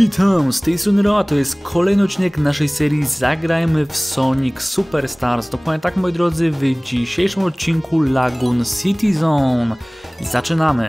Witam, z tej strony Roa, to jest kolejny odcinek naszej serii Zagrajmy w Sonic Superstars. Dokładnie tak moi drodzy, w dzisiejszym odcinku Lagoon City Zone. Zaczynamy.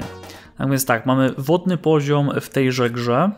Tak więc tak, mamy wodny poziom w tejże grze.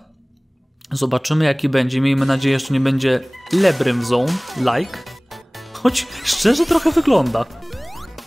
Zobaczymy jaki będzie, miejmy nadzieję, że nie będzie Lebrym Zone, like. Choć szczerze trochę wygląda.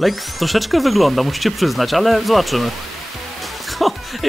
Like troszeczkę wygląda, musicie przyznać, ale zobaczymy.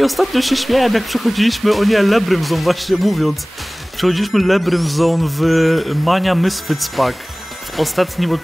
Ostatnio się śmiałem, jak przechodziliśmy, o nie, Lebrym Zone właśnie mówiąc. Przechodziliśmy Lebrym Zone w Mania Misfits Pack w ostatnim e,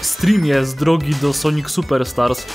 streamie z drogi do Sonic Superstars.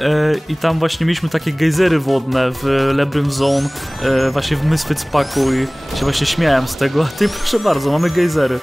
E, I tam właśnie mieliśmy takie gejzery wodne w Lebrym Zone, właśnie w Misfits Packu i się właśnie śmiałem z tego. A ty, proszę bardzo, mamy gejzery.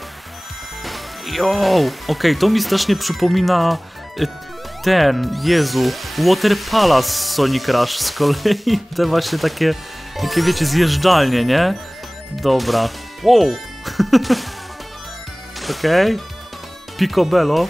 Yo! Okej, okay, to mi strasznie przypomina e, ten, Jezu, Water Palace Sonic Rush z kolei. Te właśnie takie, takie wiecie, zjeżdżalnie, nie? Dobra. Wow! Okej. Okay. Picobello.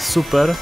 Super.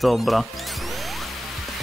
Dobra.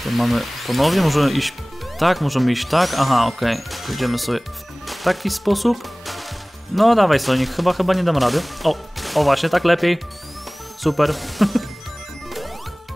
To mamy ponownie, możemy iść tak, możemy iść tak. Aha, okej. Okay. Pójdziemy sobie w taki sposób. No dawaj Sonic, chyba, chyba nie dam rady. O, o właśnie, tak lepiej. Super.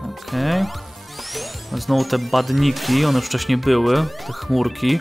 Okej. Okay. Znowu te badniki, one wcześniej były, te chmurki.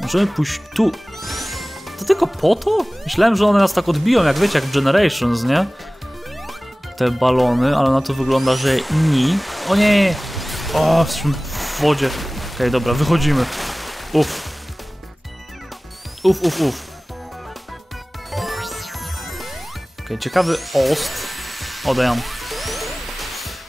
Możemy pójść tu. To tylko po to? Myślałem, że one nas tak odbiją, jak wiecie, jak Generations, nie? Te balony, ale na to wygląda, że ni. O nie! O, w wodzie. Okej, okay, dobra, wychodzimy. Uff. Uff, uff, uff. Okej, okay, ciekawy ost. Odejam.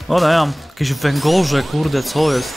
Odejam. Jakieś węgorze, kurde, co jest?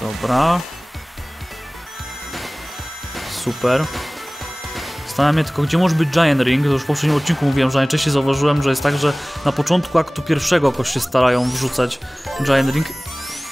Dobra. Super. Zastanawiam mnie tylko, gdzie może być Giant Ring? To już w poprzednim odcinku mówiłem, że najczęściej zauważyłem, że jest tak, że na początku aktu pierwszego jakoś się starają wrzucać Giant Ring.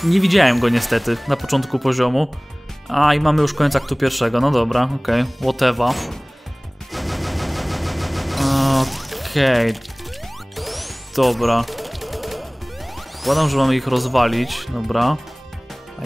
Nie widziałem go niestety na początku poziomu. A, i mamy już koniec aktu pierwszego. No dobra, okej. Okay. Whatever. Okej. Okay. Dobra. Zakładam, że mamy ich rozwalić. Dobra.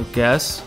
I guess.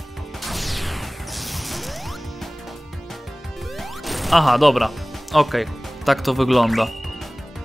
Aha, dobra. Okej. Okay. Tak to wygląda.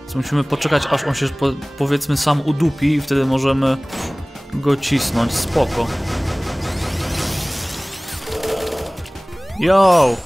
Więc musimy poczekać, aż on się po, powiedzmy sam udupi i wtedy możemy go cisnąć. Spoko. Yo!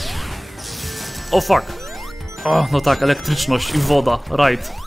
o fuck! O, no tak, elektryczność i woda. Right.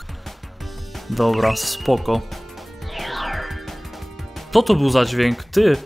Dobra, spoko. To to był za dźwięk? Ty!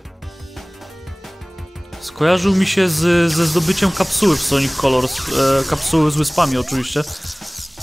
Skojarzył mi się z, ze zdobyciem kapsuły w Sonic Colors. E, kapsuły z wyspami oczywiście.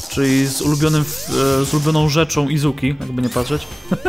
Czyli z, ulubionym, e, z ulubioną rzeczą Izuki, jakby nie patrzeć.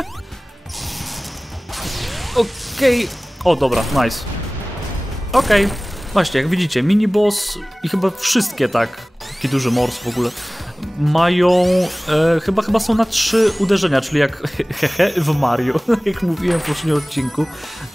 Okej. Okay. O, dobra, nice. Okej. Okay. Właśnie, jak widzicie, mini boss i chyba wszystkie tak. Taki duży mors w ogóle mają, e, chyba chyba są na trzy uderzenia, czyli jak hehe w Mario, jak mówiłem w poprzednim odcinku,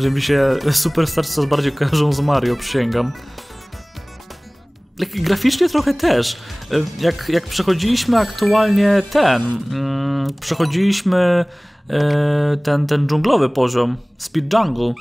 że mi się Superstars coraz bardziej kojarzą z Mario, przysięgam. Graficznie trochę też. E, jak, jak przechodziliśmy aktualnie ten, mm, przechodziliśmy e, ten, ten dżunglowy poziom, Speed Jungle,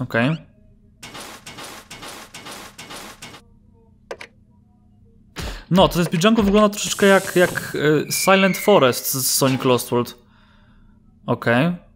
okej. Okay. No, to ten Speed wygląda troszeczkę jak, jak e, Silent Forest z Sonic Lost World. Okej. Okay.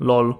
Lol.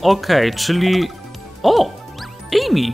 Okej, okay, czyli... O! Amy!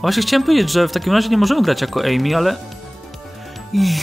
Właśnie chciałem powiedzieć, że w takim razie nie możemy grać jako Amy, ale...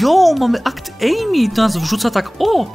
Jo, mamy akt Amy! To nas wrzuca tak... O!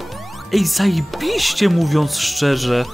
Ej, zajebiście mówiąc szczerze.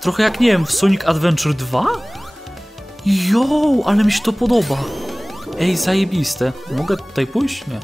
Trochę jak, nie wiem, w Sonic Adventure 2? Jo, ale mi się to podoba. Ej, zajebiste. Mogę tutaj pójść? Nie.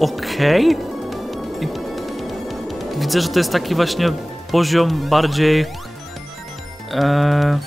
Okej. Okay. Widzę, że to jest taki właśnie poziom bardziej... Eee,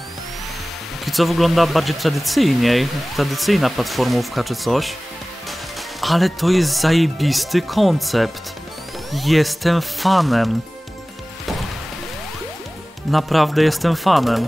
co wygląda bardziej tradycyjniej. Tradycyjna platformówka czy coś. Ale to jest zajebisty koncept. Jestem fanem. Naprawdę jestem fanem.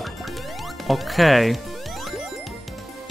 Okej. Okay.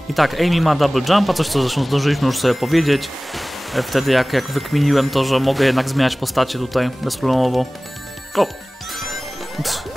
I tak, Amy ma double jumpa, coś co zresztą zdążyliśmy już sobie powiedzieć. e, wtedy jak, jak wykminiłem to, że mogę jednak zmieniać postacie tutaj bezproblemowo. O! Pff.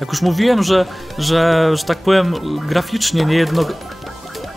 Jak już mówiłem, że, że, że tak powiem graficznie niejedno...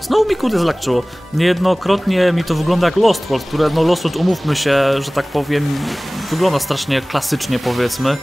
Znowu mi kurde zlakczyło. Niejednokrotnie mi to wygląda jak Lost World, które no Lost World umówmy się, że tak powiem wygląda strasznie klasycznie powiedzmy.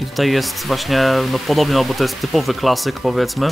I tutaj jest właśnie no podobnie, no bo to jest typowy klasyk powiedzmy.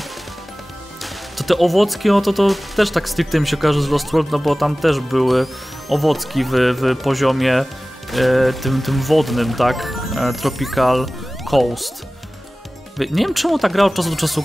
To te owocki, no to, to też tak stricte mi się kojarzy z Lost World, no bo tam też były owocki w, w poziomie e, tym, tym wodnym, tak? E, Tropical Coast. Nie wiem czemu ta gra od czasu do czasu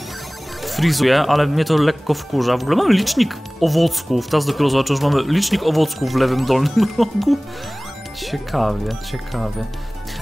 frizuje, ale mnie to lekko wkurza. W ogóle mamy licznik owocków, teraz dopiero zobaczę, że mamy licznik owocków w lewym dolnym rogu. Ciekawie, ciekawie.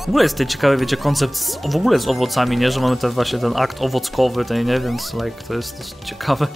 W ogóle jest tutaj ciekawy, wiecie, koncept z, w ogóle z owocami, nie? Że mamy ten właśnie ten akt owockowy, ten, nie? Więc like, to jest dość ciekawe.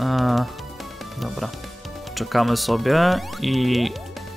Eee, dobra. Czekamy sobie i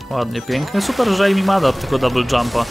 ładnie, pięknie. Super, że Amy ma tego double jumpa.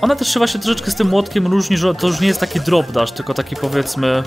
Ona też się właśnie troszeczkę z tym młotkiem różni, że to już nie jest taki drop dash, tylko taki powiedzmy...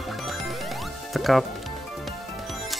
Taka...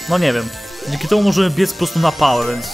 No nie wiem. Dzięki temu możemy biec po prostu na pałę, więc...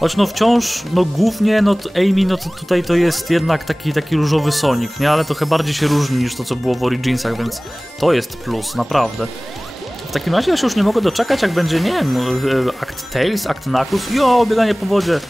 Choć no wciąż, no głównie, no to Amy, no to tutaj to jest jednak taki, taki różowy Sonic, nie? Ale trochę bardziej się różni niż to, co było w Originsach, więc to jest plus, naprawdę. W takim razie ja się już nie mogę doczekać, jak będzie, nie wiem, akt Tails, akt Knuckles, jo, bieganie po wodzie.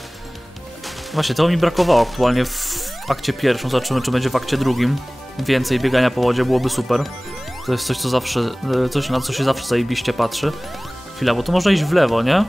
Właśnie, tego mi brakowało aktualnie w akcie pierwszym, zobaczymy, czy będzie w akcie drugim. Więcej biegania po wodzie, byłoby super. To jest coś, co zawsze, e, coś na co się zawsze zajebiście patrzy. Chwila, bo tu można iść w lewo, nie?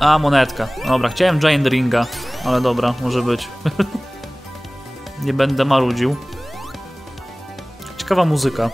A, monetka. Dobra, chciałem Giant Ringa, ale dobra, może być. Nie będę marudził. Ciekawa muzyka.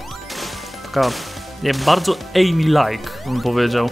Taka, nie bardzo Amy-like, bym powiedział.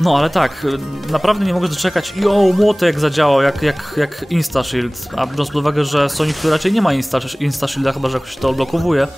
No, ale tak, naprawdę nie mogę doczekać. Jo, młotek zadziałał jak, jak, jak Shield. A biorąc pod uwagę, że Sonic tu raczej nie ma Insta, Shielda, chyba że jakoś to odblokowuje,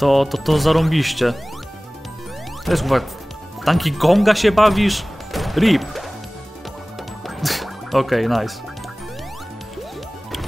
to, to, to zarąbiście. To jest uwaga. Tanki Gonga się bawisz? RIP. Okej, okay, nice.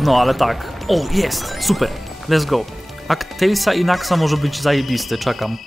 No, ale tak. O, jest! Super! Let's go. Akt Tailsa i Naxa może być zajebisty, czekam.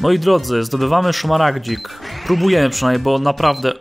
Moi drodzy, zdobywamy szmaragdzik. Próbujemy przynajmniej, bo naprawdę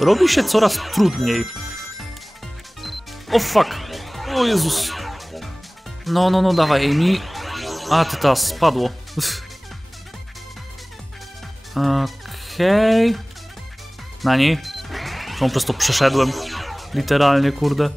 robi się coraz trudniej. O fuck! O Jezus! No, no, no, dawaj Amy. A, ty teraz spadło. Okej. Okay. Na niej? Przez to przeszedłem. Literalnie, kurde.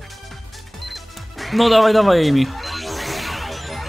No dawaj, dawaj Amy.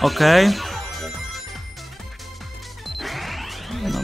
Okej. Okay.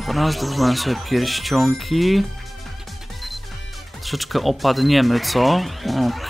Dobra, zdobywamy sobie pierścionki. Troszeczkę opadniemy, co?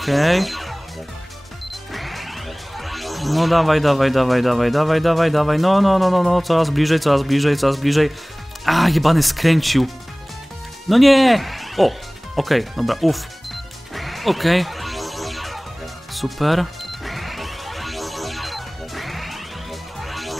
Okej. Okay. No dawaj, dawaj, dawaj, dawaj, dawaj, dawaj, dawaj. No, no, no, no, no, coraz bliżej, coraz bliżej, coraz bliżej. A, jebany skręcił. No nie! O, okej, okay, dobra, uff. Okej. Okay. Super.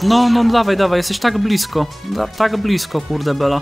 No, no, dawaj, dawaj, jesteś tak blisko. Da, tak blisko, kurde, Bela.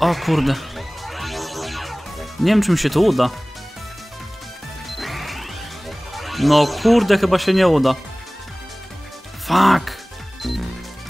O, kurde. Nie wiem, czy mi się to uda. No, kurde, chyba się nie uda. Fuck.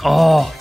O.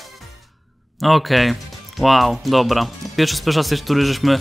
Okej. Okay. Wow, dobra. Pierwszy special stage, który żeśmy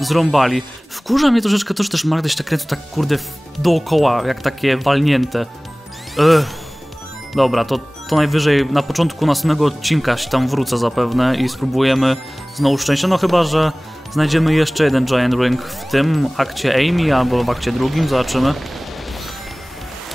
zrąbali. Wkurza mnie troszeczkę to, że też Magda się tak kręci tak kurde dookoła, jak takie walnięte. Ugh. Dobra, to, to najwyżej na początku następnego odcinka się tam wrócę zapewne i spróbujemy znowu szczęścia. No chyba, że znajdziemy jeszcze jeden Giant Ring w tym akcie Amy albo w akcie drugim, zobaczymy.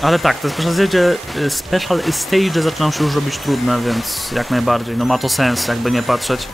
Ale tak, te special stage, special stage zaczynają się już robić trudne, więc jak najbardziej, no ma to sens, jakby nie patrzeć.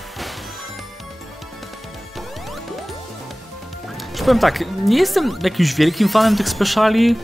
Już powiem tak, nie jestem jakimś wielkim fanem tych speciali,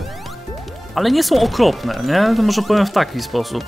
ale nie są okropne, nie? To może powiem w taki sposób.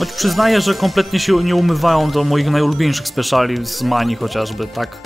Choć przyznaję, że kompletnie się nie umywają do moich najulubieńszych speciali z Mani chociażby, tak?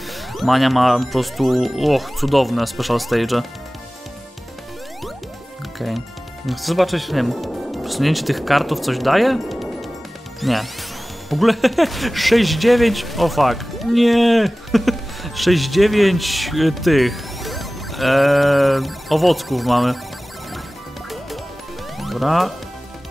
Mania ma po prostu, och, cudowne special stage. Okej. Okay. Chcę zobaczyć, nie wiem, przesunięcie tych kartów coś daje? Nie. W ogóle 6-9, o fuck, nie. 6-9 y, tych e, owocków mamy. Dobra,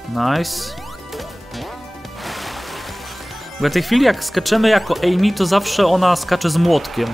nice. W tej chwili jak skaczemy jako Amy, to zawsze ona skacze z młotkiem.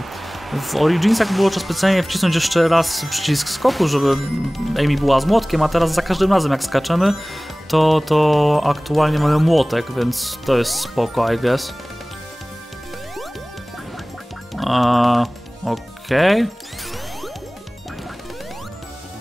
W Originsach było trzeba specjalnie wcisnąć jeszcze raz przycisk skoku, żeby Amy była z młotkiem, a teraz za każdym razem jak skaczemy, to, to aktualnie mamy młotek, więc to jest spoko, I guess. A, okej. Okay.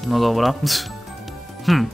No dobra. Hmm.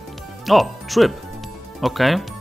O, trip. Okej. Okay.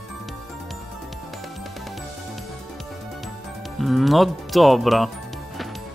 No dobra.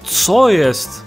Co jest?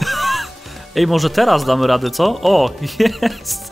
Ej, może teraz damy radę, co? O, jest!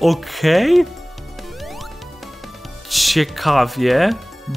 Okej. Okay. Ciekawie.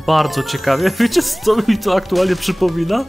Bardzo ciekawie. Wiecie, co mi to aktualnie przypomina?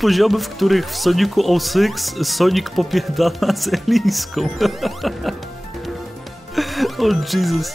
Poziomy, w których w Sonicu 06 Sonic popierdala z Eliską. o oh, Jesus.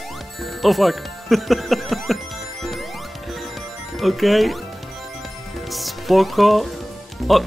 O oh, fuck. Okej. Okay. Spoko. O!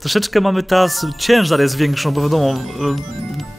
Troszeczkę mamy teraz, ciężar jest większy, bo wiadomo, y,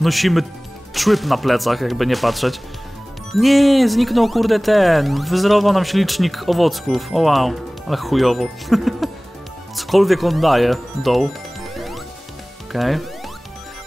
nosimy trip na plecach, jakby nie patrzeć. Nie, zniknął kurde ten, wyzerował nam się licznik owocków. O wow, ale chujowo. Cokolwiek on daje, doł. Okej. Okay.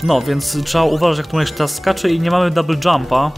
No, więc trzeba uważać, jak tu jeszcze teraz skacze i nie mamy double jumpa.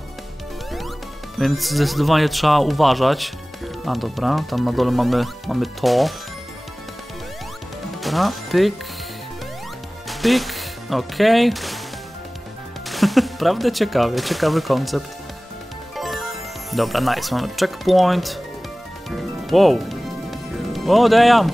Więc zdecydowanie trzeba uważać. A dobra, tam na dole mamy, mamy to. Dobra, pyk. Pyk, okej. Okay. Prawda ciekawie, ciekawy koncept. Dobra, nice, mamy checkpoint. Wow. Oh, damn.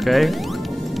okej. Okay.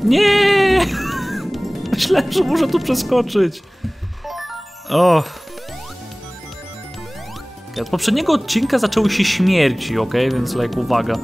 Nie! Myślałem, że muszę tu przeskoczyć. O, od poprzedniego odcinka zaczęły się śmierci, ok? Więc like uwaga.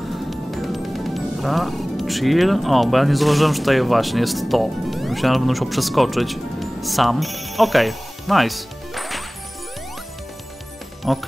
Dobra, chill. O, bo ja nie zauważyłem, że tutaj właśnie jest to. Myślałem, że będę musiał przeskoczyć sam. Ok, nice. Ok.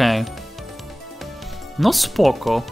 No spoko.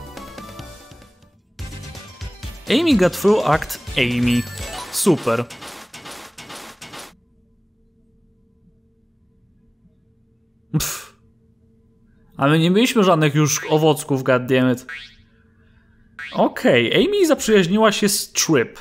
Amy got through act Amy. Super. Ale nie mieliśmy żadnych już owocków, goddammit. Okej, okay, Amy zaprzyjaźniła się z Trip.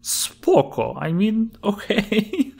Spoko, I mean, okej. Okay.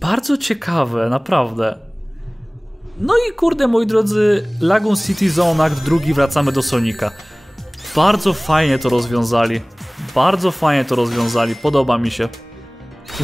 Bardzo ciekawe, naprawdę. No i kurde, moi drodzy, Lagoon City Zone Act drugi wracamy do Sonika. Bardzo fajnie to rozwiązali. Bardzo fajnie to rozwiązali, podoba mi się.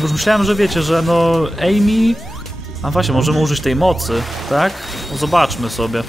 Już myślałem, że wiecie, że no Amy a właśnie, możemy użyć tej mocy, tak? No zobaczmy sobie.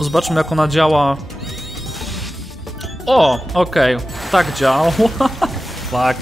Zobaczmy jak ona działa. O, okej, okay. tak działa. tak,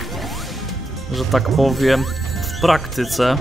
że tak powiem, w praktyce.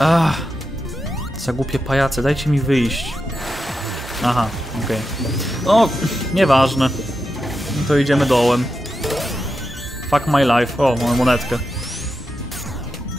Ach, za głupie pajace, dajcie mi wyjść. Aha, okej. Okay. O, nieważne. To idziemy dołem. Fuck my life. O, mamy monetkę.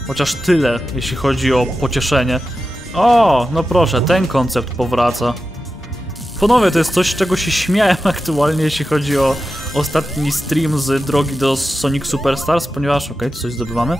Chociaż tyle, jeśli chodzi o pocieszenie. O, no proszę, ten koncept powraca. Ponownie to jest coś, z czego się śmiałem aktualnie, jeśli chodzi o ostatni stream z drogi do Sonic Superstars, ponieważ, okej, okay, coś zdobywamy.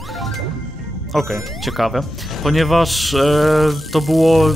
Okej, okay, ciekawe. Ponieważ e, to było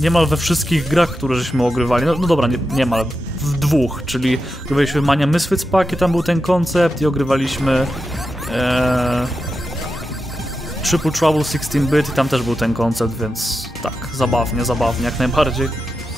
niemal we wszystkich grach, które żeśmy ogrywali. No, no dobra, nie, niemal, w dwóch, czyli ogrywaliśmy Mania Misfits Pack i tam był ten koncept i ogrywaliśmy... E, Triple Trouble 16-bit i tam też był ten koncept, więc tak, zabawnie, zabawnie, jak najbardziej.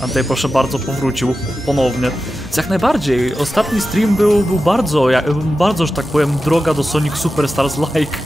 A proszę bardzo powrócił ponownie. Więc jak najbardziej, ostatni stream był, był bardzo, jak, bardzo, że tak powiem, droga do Sonic Superstars-like.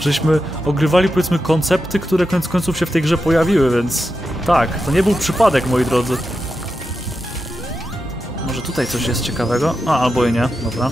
Żeśmy ogrywali, powiedzmy, koncepty, które koniec końców się w tej grze pojawiły, więc tak, to nie był przypadek, moi drodzy. Może tutaj coś jest ciekawego? A, albo i nie, dobra.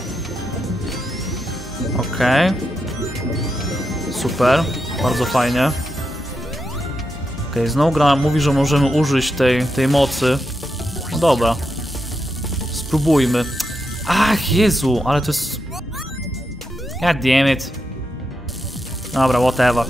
Okej. Okay. Super. Bardzo fajnie. Ok, znowu gra mówi, że możemy użyć tej, tej mocy. No dobra. Spróbujmy. Ach, Jezu, ale to jest... God damn it. Dobra, whatever.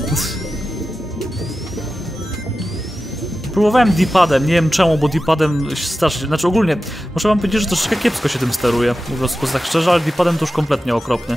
Próbowałem D-padem, nie wiem czemu, bo D-padem strasznie, znaczy ogólnie, muszę wam powiedzieć, że troszeczkę kiepsko się tym steruje, mówiąc tak szczerze, ale D-padem to już kompletnie okropny.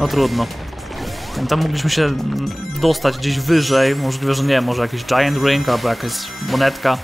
No trudno. Tam mogliśmy się dostać gdzieś wyżej, możliwe, że nie, może jakiś Giant Ring albo jakaś monetka.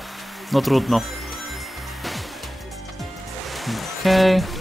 No trudno. Okej. Okay.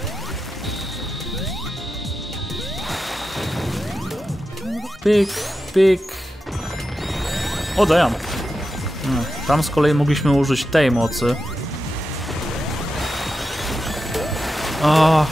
Pyk, pyk. O, dajem. Hmm, tam z kolei mogliśmy użyć tej mocy. O.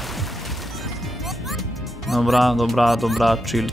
Dobra, dobra, dobra, chill.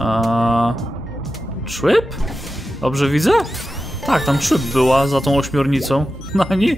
A... Trip? Dobrze widzę? Tak, tam trip była za tą ośmiornicą. Nani?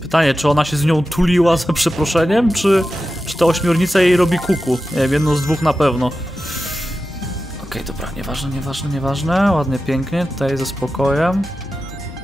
Pytanie, czy ona się z nią tuliła za przeproszeniem, czy, czy ta ośmiornica jej robi kuku? Nie wiem, jedno z dwóch na pewno. Okej, okay, dobra, nieważne, nieważne, nieważne. Ładnie, pięknie, tutaj ze spokojem.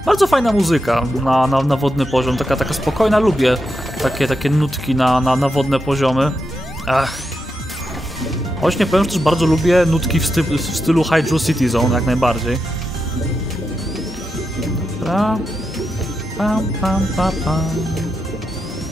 Bardzo fajna muzyka na, na, na wodny poziom, taka, taka spokojna, lubię takie, takie nutki na, na, na wodne poziomy. Ach. Choć nie powiem, że też bardzo lubię nutki w, stylu, w stylu Hydro City Zone, jak najbardziej. Pam, pam, pam.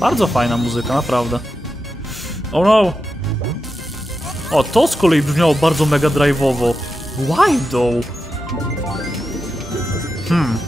Bardzo fajna muzyka, naprawdę. Oh no! O, to z kolei brzmiało bardzo mega drive'owo. Why though? Hmm.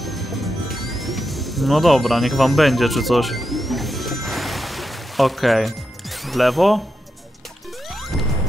No dobra, niech wam będzie czy coś. Okej. Okay. W lewo?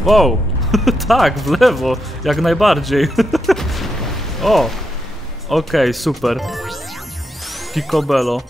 Wow! tak, w lewo. Jak najbardziej. o! Okej, okay, super. Picobello.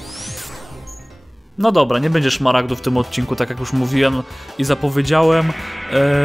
No dobra, nie będzie szmaragdu w tym odcinku, tak jak już mówiłem i zapowiedziałem. E,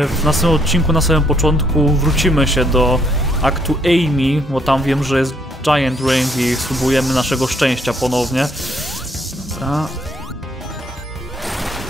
w następnym odcinku, na samym początku, wrócimy się do aktu Amy, bo tam wiem, że jest Giant Ring i spróbujemy naszego szczęścia ponownie. Dobra.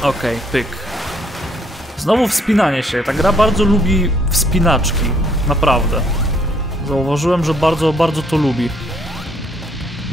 Okej, okay, pyk. Znowu wspinanie się. Ta gra bardzo lubi wspinaczki. Naprawdę. Zauważyłem, że bardzo, bardzo to lubi.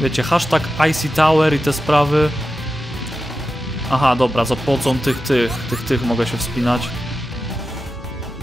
Wiecie, hashtag Icy Tower i te sprawy. Aha, dobra, za pomocą tych, tych, tych, tych mogę się wspinać.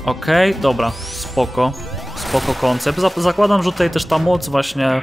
Okej, okay, dobra, spoko. Spoko koncept. Zakładam, że tutaj też ta moc właśnie,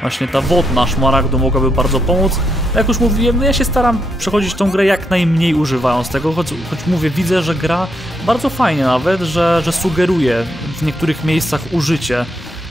właśnie ta wodna szmaragdu mogłaby bardzo pomóc. Jak już mówiłem, no ja się staram przechodzić tą grę jak najmniej używając tego, choć, choć mówię, widzę, że gra bardzo fajnie nawet, że, że sugeruje w niektórych miejscach użycie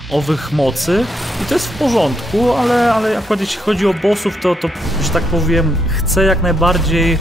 owych mocy i to jest w porządku, ale, ale akurat jeśli chodzi o bossów, to, to, że tak powiem, chcę jak najbardziej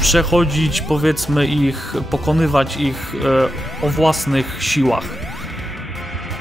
przechodzić, powiedzmy ich, pokonywać ich e, o własnych siłach.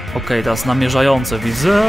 Okej, okay, teraz namierzające widzę.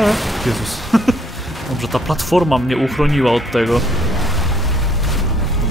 Jezus. Dobrze, ta platforma mnie uchroniła od tego.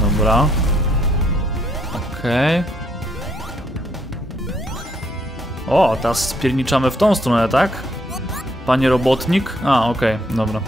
Dobra. Okej. Okay. O, teraz spierniczamy w tą stronę, tak? Panie robotnik? A, okej, okay, dobra.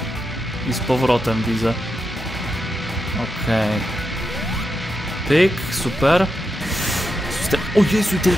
I z powrotem widzę. Okej. Okay. Pyk, super. O Jezu, te,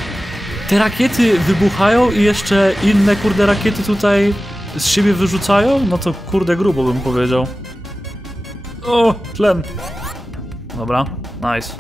te rakiety wybuchają i jeszcze inne kurde rakiety tutaj z siebie wyrzucają? No to kurde grubo bym powiedział. O, tlen. Dobra, nice.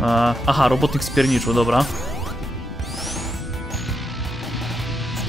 E, aha, robotnik spierniczył, dobra.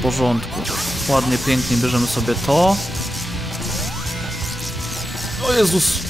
porządku. Ładnie, pięknie bierzemy sobie to. O Jezus!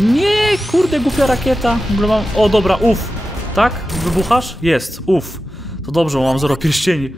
Nie, kurde, głupia rakieta. Mam... O, dobra, uff. Tak? Wybuchasz? Jest, uff. To dobrze, mam zero pierścieni.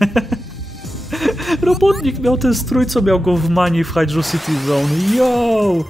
Robotnik miał ten strój, co miał go w mani w Hydro City Zone. Yo!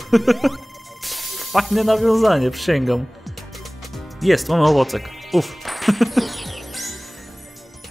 Fajne nawiązanie, przysięgam. Jest, mamy owocek. Uff.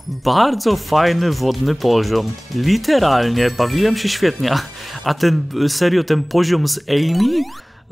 Bardzo fajny wodny poziom. Literalnie, bawiłem się świetnie. A ten, serio, ten poziom z Amy?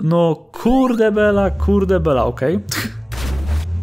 No kurde bela, kurde bela. Okay.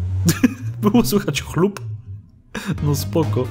Było słychać chlub? No spoko.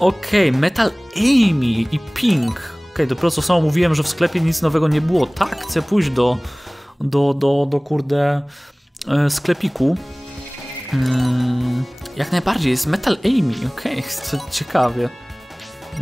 Okay, Metal Amy i Pink. Okay, dopiero co samo mówiłem, że w sklepie nic nowego nie było. Tak, chcę pójść do, do, do, do kurde e, sklepiku. Hmm, jak najbardziej, jest Metal Amy, okej, okay, ciekawie.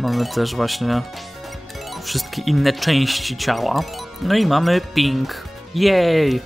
Mamy też właśnie wszystkie inne części ciała. No i mamy Pink. Jej!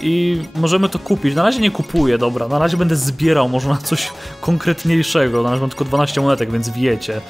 I możemy to kupić. Na razie nie kupuję, dobra. Na razie będę zbierał może na coś konkretniejszego. Na razie mam tylko 12 monetek, więc wiecie.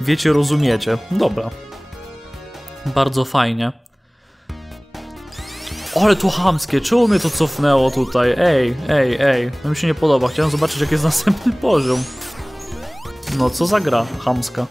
Wiecie, rozumiecie. Dobra. Bardzo fajnie. Ale to chamskie, czemu mnie to cofnęło tutaj? Ej, ej, ej, to mi się nie podoba. Chciałem zobaczyć, jaki jest następny poziom. No, co za gra chamska.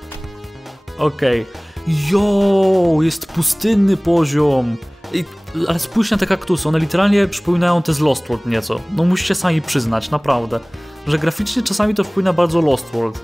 Okej. Jo, jest pustynny poziom. I, ale spójrz na te kaktusy, one literalnie przypominają te z Lost World nieco. No musicie sami przyznać, naprawdę. Że graficznie czasami to wpływa bardzo Lost World.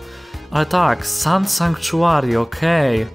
Ale tak, Sand Sanctuary, okej.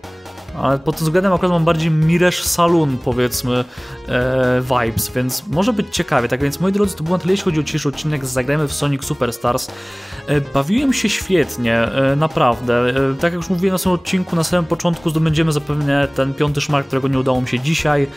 Ale pod tym względem akurat mam bardziej Mirage Saloon, powiedzmy, e, vibes, więc może być ciekawie. Tak więc, moi drodzy, to było na tyle, jeśli chodzi o dzisiejszy odcinek z Zagrajmy w Sonic Superstars. E, bawiłem się świetnie, e, naprawdę. E, tak jak już mówiłem na samym odcinku, na samym początku zdobędziemy zapewne ten piąty szmark, którego nie udało mi się dzisiaj.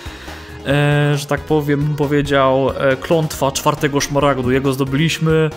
E, że tak powiem, powiedział, e, klątwa czwartego szmaragdu, jego zdobyliśmy.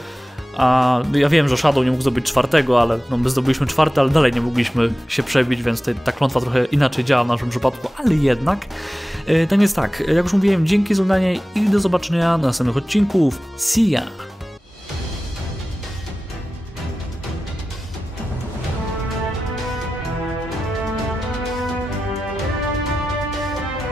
A ja wiem, że Shadow nie mógł zdobyć czwartego, ale no, my zdobyliśmy czwarty, ale dalej nie mogliśmy się przebić, więc ta klątwa trochę inaczej działa w naszym przypadku, ale jednak. E, tak więc tak, jak już mówiłem, dzięki za oglądanie i do zobaczenia na następnych odcinków. See ya!